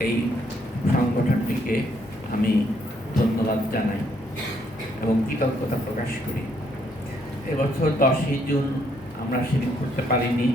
এই সংগঠনটিকে আমি ধন্যবাদ জানাই এবং কৃতজ্ঞতা প্রকাশ করি। এবছর দশই জুন আমরা শিরিক করতে পারিনি।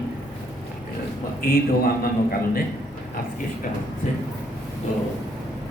ঈদ ও অন্যান্য কারণে আজকে সেটা হচ্ছে। তো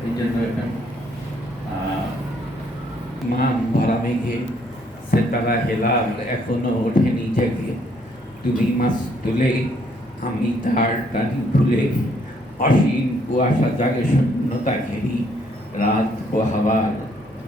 এই জন্য এটা মান ভরা মেঘে সেতারা হেলাল এখনও ওঠেনি জেগে। তুমি মাছ তুলে আমি তার টানি ভুলে অসীম কুয়াশা জাগে শূন্যতা ঘেরি, রাত হাওয়ার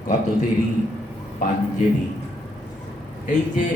কত দেরি পাঞ্জেরি। এই যে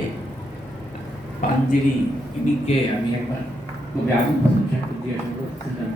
পাঞ্জেরি, ইনিকে আমি একবার খুবই আগুন প্রশংসাকে জিজ্ঞাসা করছিলাম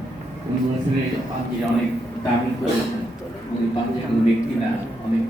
উনি বলেছিলেন পাঞ্জেরি অনেক দামি করে উনি পাঞ্জেরি কোনো ব্যক্তি না, অনেক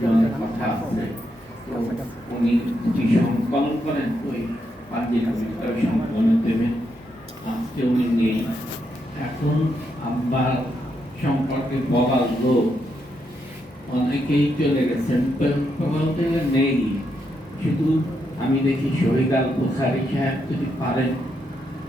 জনের কথা আছে। তো উনি দুটি সংকলন করেন ওই পাঞ্জেরি সংকলন দেবেন আজকে উনি নেই এখন আব্বার সম্পর্কে বলার লোক অনেকেই চলে বলতে নেই। শুধু আমি দেখি শহীদ বুখারি সাহেব যদি পারেন,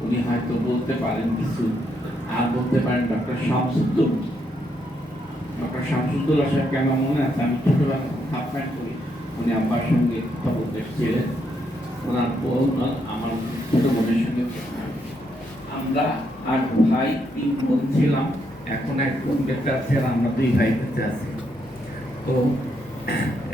উনি হয়তো বলতে পারেন কিছু, আর বলতে পারেন ডক্টর শামসুদ্দুল। ডক্টর শামসুদ্দুল্লাহ সাহেবকে আমার মনে আছে? আমি ছোটবেলা হাফ করি। উনি আব্বার সঙ্গে বলতে এসেছিলেন। ওনার বউ আমার ছোট বোনের সঙ্গে আমরা আর ভাই তিন বোন ছিলাম। এখন এক বোন বেঁচে আছে আর আমরা দুই ভাই বেঁচে আছি। তো,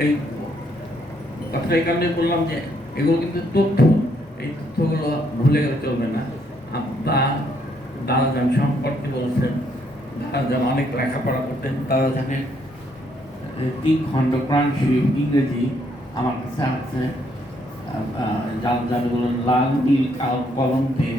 এই কথা এই কারণে বললাম যে এগুলো কিন্তু তথ্য, এই তথ্যগুলো ভুলে গেলে চলবে না। আব্বা দাদাজান সম্পর্কে বলছেন দাদাজান অনেক লেখাপড়া করতেন দাদাজানের তিন খণ্ড প্রাণ শরীফ ইংরেজি আমার কাছে আছে। জান জানগুলো লাল, নীল, কাল কলম দিয়ে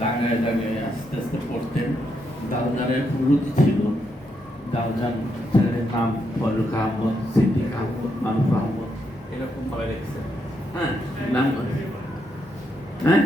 দাগায় দাগায় আস্তে আস্তে পড়তেন। দাদাজানের খুব রুচি ছিল। দাদাজান ছেলের নাম ফরুক আহমদ, সিদ্দিক আহমদ, মারুফ আহমদ। এরকম ভাবে রেখেছেন হ্যাঁ নাম হ্যাঁ?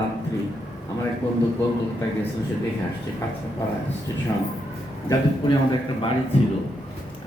রাত্রি, আমার এক বন্ধু দেখে আসছে, কাঁচরাপাড়া স্টেশন। যাদবপুরে আমাদের একটা বাড়ি ছিল।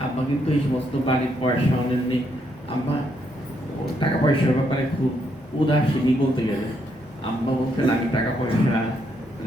আব্বা কিন্তু এই সমস্ত বাড়ির পয়সা অনেকনি আব্বা ও টাকা পয়সার ব্যাপারে খুব উদাসীনই বলতে গেলে। আব্বা বলতেন আমি টাকা পয়সা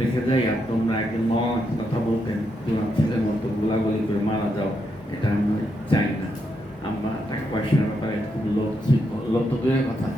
রেখে যাই আর তোমরা একজন মন কথা বলতেন। তোমার ছেলের মতো গোলাগুলি করে মারা যাও, এটা আমি চাই না। আম্মা, টাকা পয়সার ব্যাপারে খুব ছিল লোভ তো কথা।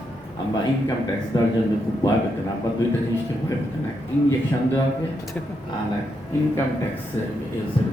আম্মা ইনকাম ট্যাক্স দেওয়ার জন্য খুব ভয় পেতেন। আব্বা দুইটা জিনিসকে ভয় পেতেন। এক ইঞ্জেকশন দেওয়াকে আর এক ইনকাম ট্যাক্স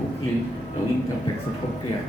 উকিল ইনকাম ট্যাক্সের প্রক্রিয়া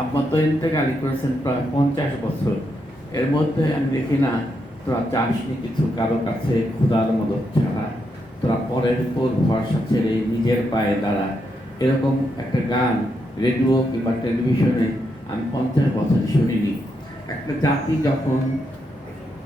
আব্বা তো ইন্তেকালি করেছেন প্রায় পঞ্চাশ বছর। এর মধ্যে আমি দেখি না, তোরা চাসনি কিছু কারও কাছে ক্ষুদার মদত ছাড়া। তোরা পরের উপর ভরসা ছেড়ে নিজের পায়ে দাঁড়া। এরকম একটা গান রেডিও কিংবা টেলিভিশনে আমি পঞ্চাশ বছর শুনিনি। একটা জাতি যখন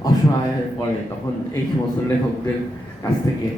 অসহায় পড়ে, তখন এই সমস্ত লেখকদের কাছ থেকে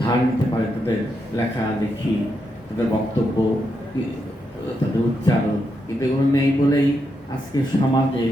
ধার নিতে পারে, তাদের লেখা, লেখি, তাদের বক্তব্য তাদের উচ্চারণ কিন্তু এগুলো নেই বলেই আজকে সমাজে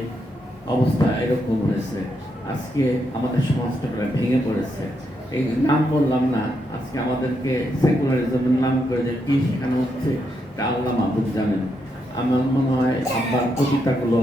অবস্থা এরকম হয়েছে। আজকে আমাদের সমাজটা প্রায় ভেঙে পড়েছে। এই নাম বললাম না, আজকে আমাদেরকে সেকুলারিজমের নাম করে যে কি শেখানো হচ্ছে তা আল্লাহ মাহবুব জানেন। আমার মনে হয় আব্বার কবিতাগুলো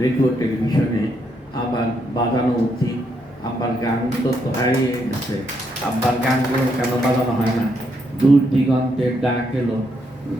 রেডিও টেলিভিশনে আবার বাজানো উচিত। আব্বার গান তো হারিয়ে গেছে। আব্বার গানগুলো কেন বাজানো হয় না? দূর দিগন্তের ডাক এলো।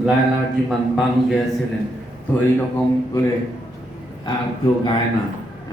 লায়লা জিমান বানু গেছিলেন। তো এইরকম করে আর কেউ গায় না।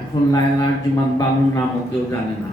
এখন লায়লা জিমান বানুর নামও কেউ জানে না।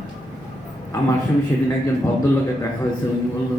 আমার সঙ্গে সেদিন একজন ভদ্রলোকের দেখা হয়েছে, উনি বলল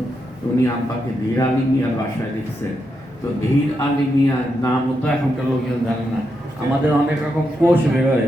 উনি আব্বাকে ধীর আলী মিয়ার বাসায় দেখছেন তো ধীর আলী মিয়ার নামও তো এখনকার লোকজন জানে না। আমাদের অনেক রকম কোষ বেরোয়।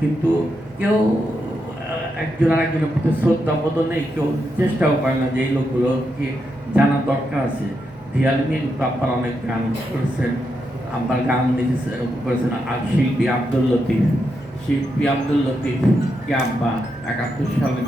কিন্তু কেউ একজন আরেকজনের প্রতি শ্রদ্ধা বোধ নেই, কেউ চেষ্টাও করে না যে এই লোকগুলোকে জানার দরকার আছে। মিয়া কিন্তু অনেক গান করেছেন। আব্বার গান লিখেছে, করেছেন আর শিল্পী আব্দুল লতিফ। শিল্পী আব্দুল লতিফ কে আব্বা একাত্তর সালের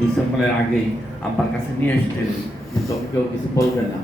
ডিসেম্বরের আগেই আব্বার কাছে নিয়ে এসেছিলেন, কিন্তু কেউ কিছু বলবে না।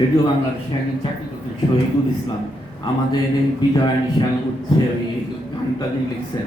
রেডিও বাংলাদেশে একজন চাকরি করতেন শহীদুল ইসলাম। আমাদের এই বিজয় নিশান উচ্ছে ওই গানটা যিনি লিখছেন,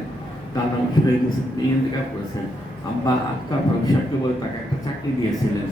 তার নাম শহীদ তিনি করেছেন। আব্বা আক্তার ভবিষ্যৎকে বলে তাকে একটা চাকরি দিয়েছিলেন।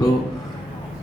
তো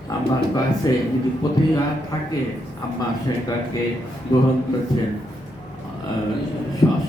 আমার কাছে যদি প্রতিভা থাকে, আম্মা সেটাকে গ্রহণ করেছেন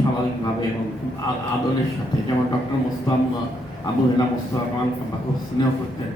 স্বাভাবিকভাবে এবং আদরের সাথে। যেমন ডক্টর মোস্তাম আবু হেনা কামাল খুব স্নেহ করতেন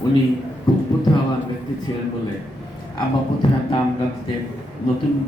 উনি খুব প্রতিভাবান ব্যক্তি ছিলেন বলে আব্বা প্রতিভার দাম রাখতেন নতুন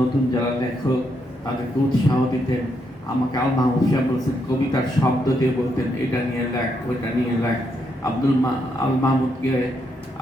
নতুন যারা লেখক, তাদেরকে উৎসাহ দিতেন। আমাকে আল সাহেব বলছেন, কবিতার শব্দ দিয়ে বলতেন, এটা নিয়ে লেখ, ওইটা নিয়ে লেখ। আব্দুল মা- আল মাহমুদকে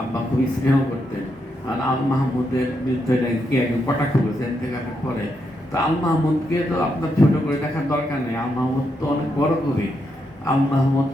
আব্বা খুবই স্নেহ করতেন। আর আল মাহমুদের বিরুদ্ধে নাকি একজন কটাক্ষ করেছেন থেকে পরে। তো আল মাহমুদকে তো আপনার ছোট করে দেখার দরকার নেই। আল মাহমুদ তো অনেক বড় কবি। আল মাহমুদ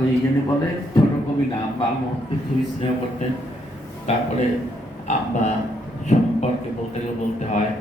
ওই জন্য বলে, ছোট কবি না, আব্বা আল মাহমুদকে খুবই স্নেহ করতেন। তারপরে আব্বা সম্পর্কে বলতে গেলে বলতে হয়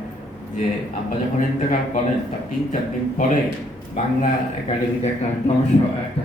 যে, আব্বা যখন ইন্তেকাল করেন, তার তিন চার দিন পরে বাংলা একাডেমিতে একটা জনসভা, একটা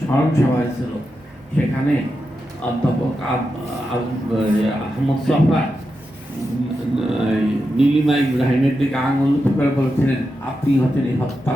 স্মরণ সভা হয়েছিল। সেখানে অধ্যাপক আহমদ সফা নীলিমা ইব্রাহিমের দিকে আঙুল করে বলছিলেন আপনি হচ্ছেন এই হত্যা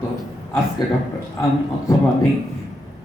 তো আজকে ডক্টর আহমদ সফা নেই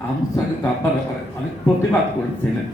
আহমদ সফা তো আব্বার ব্যাপারে অনেক প্রতিবাদ করেছিলেন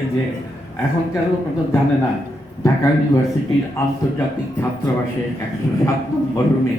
এই যে এখনকার লোক তো জানে না ঢাকা ইউনিভার্সিটির আন্তর্জাতিক ছাত্রাবাসে একশো সাত নম্বর রুমে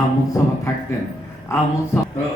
আহমদ সভা থাকতেন। আহমদ সভা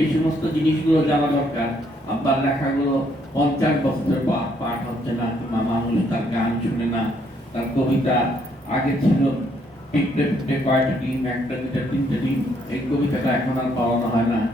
এই সমস্ত জিনিসগুলো জানা দরকার। আব্বার লেখাগুলো পঞ্চাশ বছরের পা- পাঠ হচ্ছে না, কিংবা মানুষ তার গান শুনে না, তার কবিতা আগে ছিল এখন না।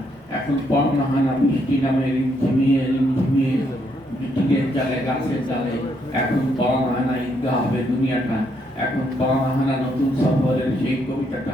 হয় না এখন না হয় না, নতুন সফরের সেই কবিতাটা।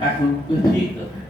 এখন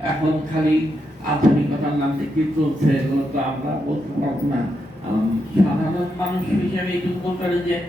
এখন খালি আধুনিকতার নাম কি চলছে, এগুলো তো আমরা বলতে পারব না। সাধারণ মানুষ হিসেবে বলতে পারে যে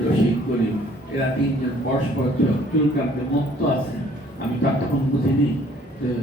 রসিক করিম, এরা তিনজন পরস্পর চুল- চুলকানতে মুক্ত আছে। আমি তখন বুঝিনি। যে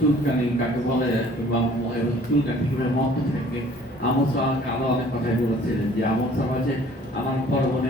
চুলকানি কাকে বলে এবং চুলকানি মত থেকে। আমল সাহাকে আরও অনেক কথাই বলেছিলেন যে, আমল সাহাব আছে আমার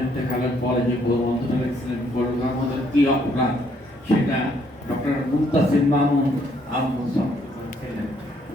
ইন্তেকালের পরে যে গৌরবন্ধনা লিখছিলেন কি অপরাধ? সেটা ডক্টর মুন্তাসির মামুন আমল সাহাব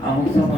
আমল সাহাব